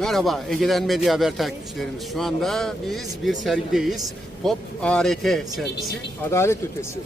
Merhaba Ege'den Medya Haber takipçilerimiz. Şu anda biz bir sergideyiz. Pop ART sergisi Adalet Ötesi.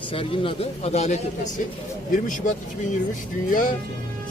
Serginin adı Adalet Ötesi. 20 Şubat 2023 Dünya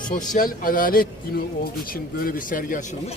Sosyal Adalet Günü olduğu için böyle bir sergi açılmış.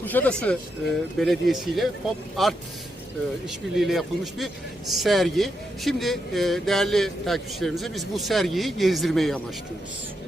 Kuşadası e, Belediyesi ile Pop Art e, işbirliğiyle yapılmış bir sergi. Şimdi e, değerli takipçilerimize biz bu sergiyi gezdirmeyi amaçlıyoruz.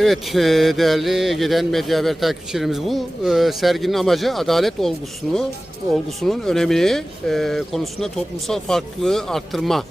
Evet e, değerli Ege'den Medya Haber takipçilerimiz bu e, serginin amacı adalet olgusunu, olgusunun önemini e, konusunda toplumsal farklılığı arttırma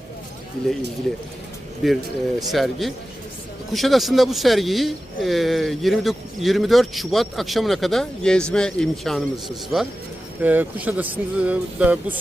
ile ilgili bir sergi. Kuşadası'nda bu sergiyi e, 24, 24 Şubat akşamına kadar gezme imkanımız var. Kuşadası'nda bu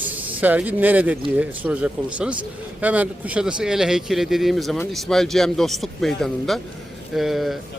sergi nerede diye soracak olursanız hemen Kuşadası El Heykeli dediğimiz zaman İsmail Cem Dostluk Meydanı'nda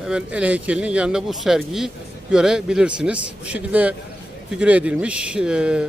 hemen El Heykeli'nin yanında bu sergiyi görebilirsiniz. Bu şekilde figüre edilmiş. E,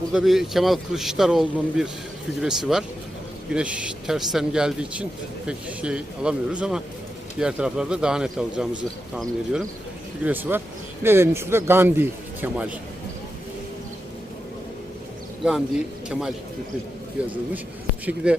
burada bir Kemal Kılıçdaroğlu'nun bir figüresi var. Güneş tersten geldiği için pek şey alamıyoruz ama diğer taraflarda daha net alacağımızı tahmin ediyorum. Figüresi var. Ne denilmiş burada? Gandhi Kemal. Gandhi Kemal yazılmış. Bu şekilde e,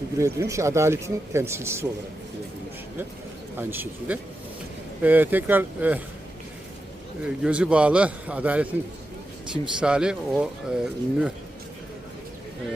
figüre edilmiş. Adaletin temsilcisi olarak figüre edilmiş. yine. Aynı şekilde. E, tekrar e, e, gözü bağlı adaletin timsali o e, ünlü e,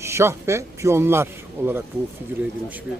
şah ve piyonlar olarak bu figüre edilmiş bir e,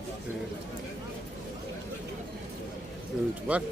görüntü var.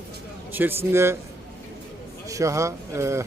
İçerisinde şaha e,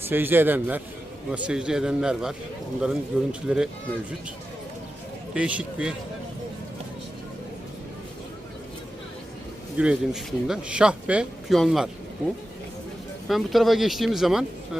secde edenler, buna secde edenler var. Onların görüntüleri mevcut. Değişik bir figüre edilmiş durumda. Şah ve piyonlar bu. Ben bu tarafa geçtiğimiz zaman e,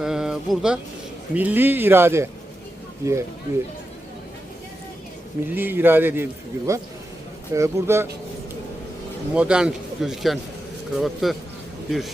burada milli irade diye bir milli irade diye bir figür var. E, burada modern gözüken kravatlı bir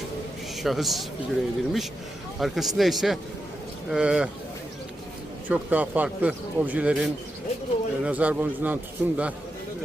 şahıs figüre edilmiş. Arkasında ise e, çok daha farklı objelerin e, nazar boncuğundan tutun da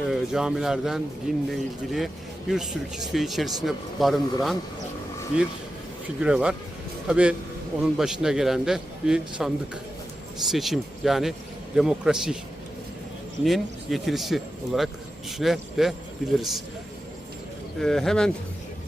e, camilerden dinle ilgili bir sürü kisveyi içerisinde barındıran bir figüre var. Tabi onun başına gelen de bir sandık seçim yani demokrasinin getirisi olarak düşünebiliriz. E, hemen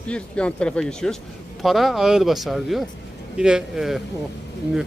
bir yan tarafa geçiyoruz. Para ağır basar diyor. Yine e, o ünlü e,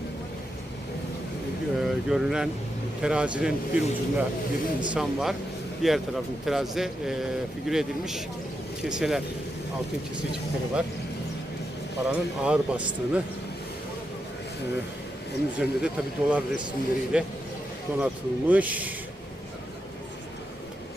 görünen terazinin bir ucunda bir insan var. Diğer tarafın terazide e, figüre edilmiş keseler, altın kesecikleri var. Paranın ağır bastığını e, onun üzerinde de tabi dolar resimleriyle donatılmış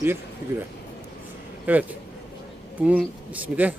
bir figüre. Evet, bunun ismi de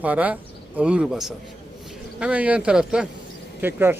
para ağır basar. Hemen yan tarafta tekrar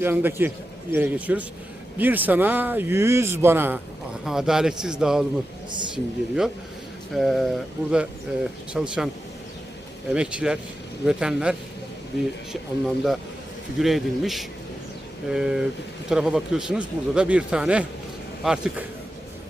yanındaki yere geçiyoruz. Bir sana, yüz bana adaletsiz dağılımı simgeliyor. Ee, burada e, çalışan emekçiler, üretenler bir şey, anlamda figüre edilmiş. Ee, bu tarafa bakıyorsunuz. Burada da bir tane artık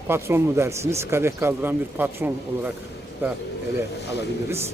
patron mu dersiniz? Kadeh kaldıran bir patron olarak da ele alabiliriz.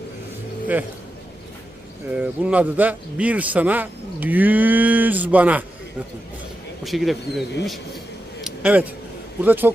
Ve e, bunun adı da bir sana yüz bana. Bu şekilde figüre edilmiş. Evet. Burada çok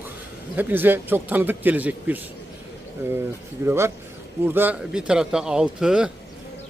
hepinize çok tanıdık gelecek bir e, figüre var. Burada bir tarafta 6,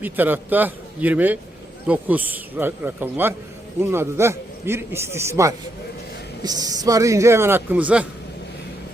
bir tarafta 29 ra- rakam var. Bunun adı da bir istismar. İstismar deyince hemen aklımıza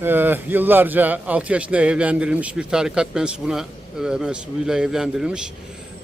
e, yıllarca 6 yaşında evlendirilmiş bir tarikat mensubuna e, mensubuyla evlendirilmiş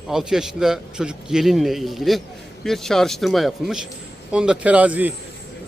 6 yaşında çocuk gelinle ilgili bir çağrıştırma yapılmış. Onu da terazi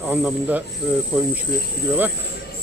anlamında e, koymuş bir figür var.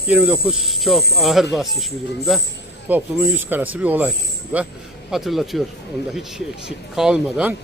29 çok ağır basmış bir durumda. Toplumun yüz karası bir olay da. Hatırlatıyor onu da hiç eksik kalmadan.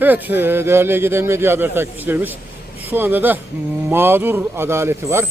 Evet e, değerli Ege'den Medya Haber takipçilerimiz şu anda da mağdur adaleti var.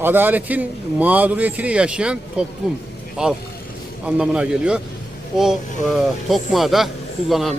Adaletin mağduriyetini yaşayan toplum, halk anlamına geliyor. O e, tokmağı da kullanan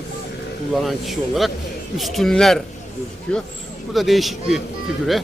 kullanan kişi olarak üstünler gözüküyor. Bu da değişik bir figüre.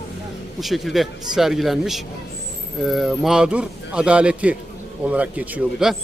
Bu şekilde sergilenmiş. E, mağdur adaleti olarak geçiyor bu da.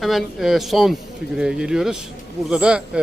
Hemen e, son figüre geliyoruz. Burada da e,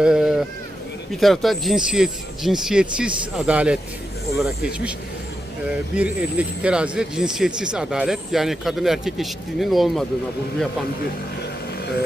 bir tarafta cinsiyet cinsiyetsiz adalet olarak geçmiş. E, bir elindeki terazide cinsiyetsiz adalet yani kadın erkek eşitliğinin olmadığına vurgu yapan bir e,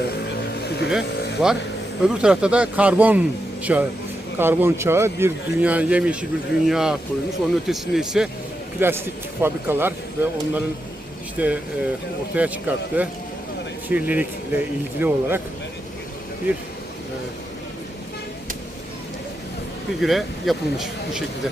figüre var. Öbür tarafta da karbon çağı. Karbon çağı bir dünya, yemyeşil bir dünya koymuş. Onun ötesinde ise plastik fabrikalar ve onların işte e, ortaya çıkarttığı kirlilikle ilgili olarak bir e, figüre yapılmış bu şekilde.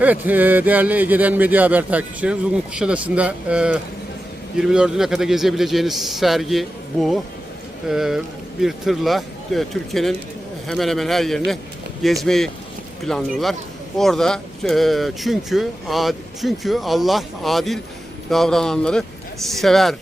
Evet e, değerli Ege'den Medya Haber takipçilerimiz bugün Kuşadası'nda e, 24'üne kadar gezebileceğiniz sergi bu. E, bir tırla e, Türkiye'nin hemen hemen her yerini gezmeyi planlıyorlar. Orada e, çünkü çünkü Allah adil davrananları sever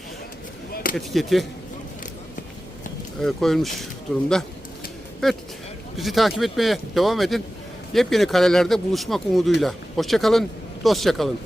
etiketi e, koyulmuş durumda. Evet, bizi takip etmeye devam edin. Yepyeni karelerde buluşmak umuduyla. Hoşçakalın, dostça kalın.